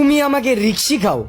তুমি আমাকে রিক্সি খাও।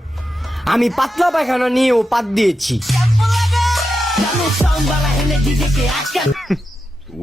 আমি পাতলা পায়খানা নিয়ে ও পাত দিয়েছি।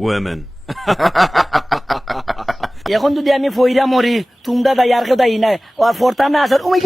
Women. এখন যদি আমি ফইরা মরি তোমরা দাই আর কেউ দায়ী নাই। আর ফোরতা না আসার ও মাই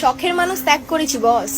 শখের মানুষ ত্যাগ করেছি বস।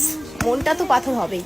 মনটা তো পাথর হবেই।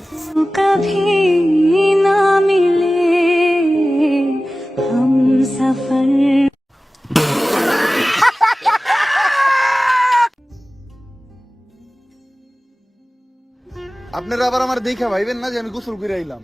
আপনারা আবার আমার দেখা ভাইবেন না যে আমি গোসল করে আইলাম।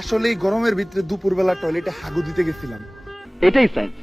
আসলে গরমের ভিতরে দুপুরবেলা টয়লেটে হাগু দিতে গেছিলাম। এটাই সাইন্স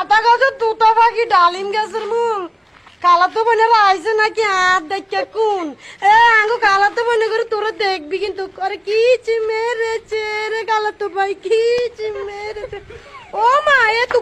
আতা গাছের দুটা পাখি ডালিম গাছের মূল। কালা তো বনে আইছে নাকি হাত দেখে কোন? এ আঙ্গু কালা তো বনে করে তোরা দেখবি কিন্তু করে কি মেরেছে রে কালা তো ভাই কি মেরেছে? ও মা এ তো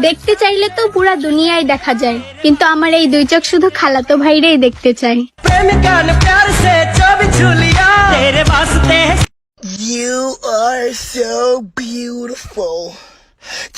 দেখতে চাইলে তো পুরা দুনিয়ায় দেখা যায় কিন্তু আমার এই দুই চোখ শুধু খালাতো ভাইরেই দেখতে চাই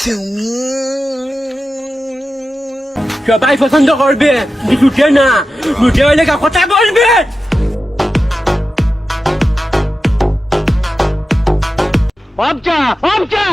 to me. পছন্দ করবে লুটে না। লুটে হইলে কথা বলবে। বাপচা বাপচা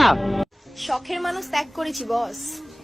শখের মানুষ ত্যাগ করেছি বস।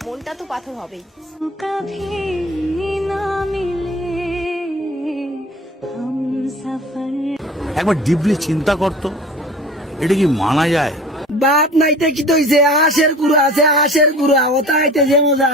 মনটা তো পাথর হবে একবার ডিপলি চিন্তা করতো এটা কি মানা যায়? বাপ নাইতে কি তৈছে আশের গুড়া আছে আশের গুড়া। ওটা আইতে যে মজা।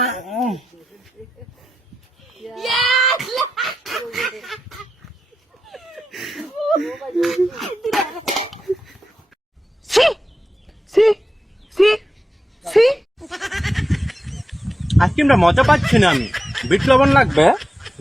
আইসক্রিমটা মজা পাচ্ছি না আমি। বিট লবণ লাগবে।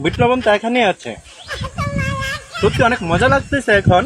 বিট লবণ তো এখানেই আছে। সত্যি অনেক মজা লাগতেছে এখন।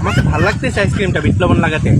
আমাকে ভালো লাগতেছে আইসক্রিমটা বিট লবণ লাগাতে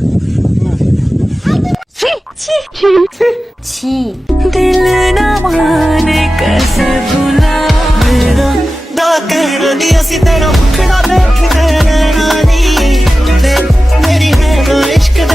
दिल ना माने कैसे भुला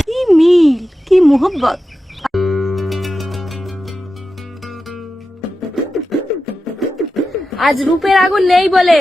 কি মিল কি মোহব্বত আজ রূপের আগুন নেই বলে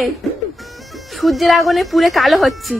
সূর্যের আগুনে পুড়ে কালো হচ্ছি।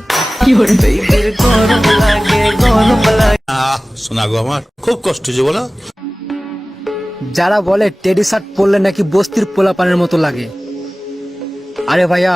শোনা গো আমার খুব কষ্ট হচ্ছে বলো। যারা বলে টেডি শার্ট পরলে নাকি বস্তির পোলাপানের মতো লাগে। আরে ভাইয়া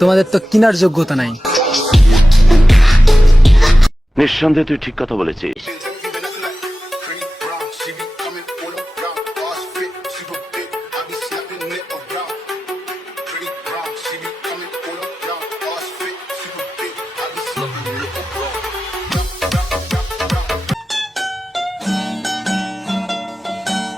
তোমাদের তো কিনার যোগ্যতা নাই। নিঃসন্দেহে তুই ঠিক কথা বলেছিস। Let's go.